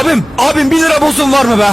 Abim, abim 1 lira bozun var mı be?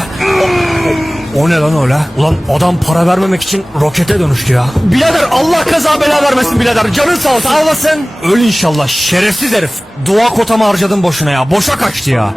O ne lan öyle? Ulan adam para vermemek için rokete dönüştü ya. Birader Allah kaza bela vermesin birader. Canın sağ olsun. Sağ olasın. Öl inşallah şerefsiz herif. Dua kotamı harcadın boşuna ya. Boşa kaçtı ya.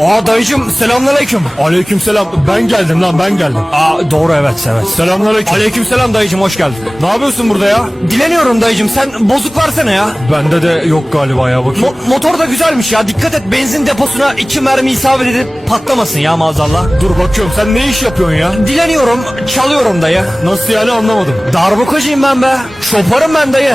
Aa dayıcım selamünaleyküm. Aleyküm selam. Ben geldim lan ben geldim. Aa doğru evet evet. Selamünaleyküm. Aleyküm selam dayıcım hoş geldin. Ne yapıyorsun burada ya? Dileniyorum dayıcım sen bozuk versene ya. Bende de yok galiba ya bakayım. motor da güzelmiş ya. Dikkat et benzin deposuna iki mermi isabet edip patlamasın ya maazallah. Dur bakıyorum sen ne iş yapıyorsun ya? Dileniyorum çalıyorum dayı. Nasıl yani anlamadım. Darbukacıyım ben be. Şoparım ben dayı.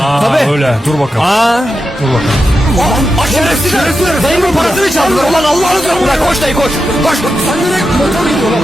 Tabii. Öyle dur bakalım. Aa. Dur bakalım. Aa, şerefsiz herif. Dayımın parasını çaldılar. Ulan Allah'ını seversen koş dayı koş. Koş. Sen nereye motor gidiyor lan?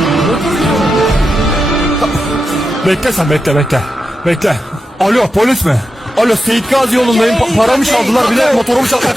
Bekle sen bekle bekle. Bekle. Alo polis mi? Alo Seyit Gazi yolundayım. Pa- paramı çaldılar bir de motorumu çaldılar.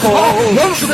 Lan şu